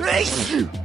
Race!